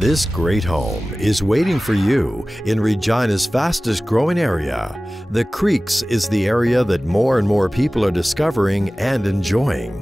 This great home is waiting for you in Regina's fastest growing area. The Creeks is the area that more and more people are discovering and enjoying.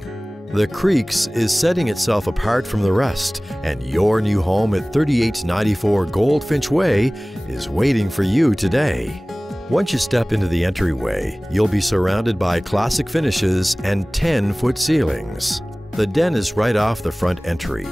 The Creeks is setting itself apart from the rest, and your new home at 3894 Goldfinch Way is waiting for you today. Once you step into the entryway, you'll be surrounded by classic finishes and 10 foot ceilings. The den is right off the front entry,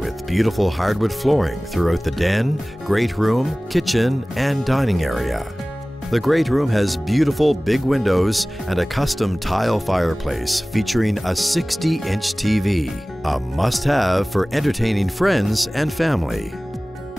with beautiful hardwood flooring throughout the den, great room, kitchen, and dining area. The great room has beautiful big windows and a custom tile fireplace featuring a 60 inch TV, a must have for entertaining friends and family.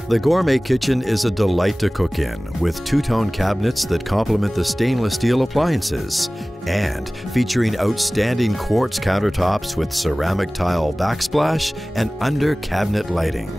The gourmet kitchen is a delight to cook in, with two-tone cabinets that complement the stainless steel appliances, and featuring outstanding quartz countertops with ceramic tile backsplash and under-cabinet lighting.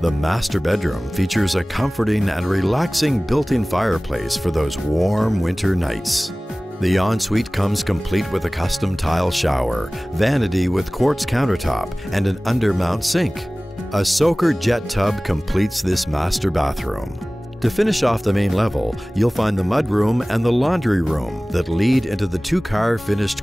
The master bedroom features a comforting and relaxing built-in fireplace for those warm winter nights. The ensuite comes complete with a custom tile shower, vanity with quartz countertop, and an undermount sink. A soaker jet tub completes this master bathroom. To finish off the main level, you'll find the mudroom and the laundry room that lead into the two-car finished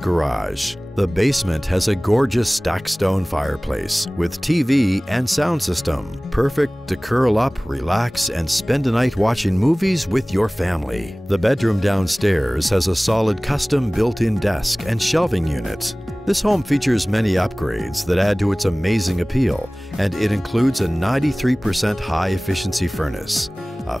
garage. The basement has a gorgeous stack stone fireplace with TV and sound system, perfect to curl up, relax, and spend a night watching movies with your family. The bedroom downstairs has a solid custom built-in desk and shelving unit. This home features many upgrades that add to its amazing appeal, and it includes a 93% high efficiency furnace, a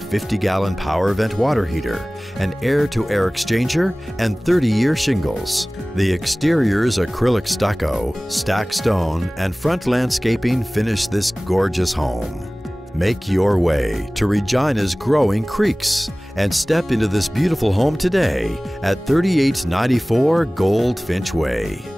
50 gallon power vent water heater, an air to air exchanger, and 30 year shingles. The exterior's acrylic stucco, stack stone, and front landscaping finish this gorgeous home. Make your way to Regina's growing creeks and step into this beautiful home today at 3894 Goldfinch Way.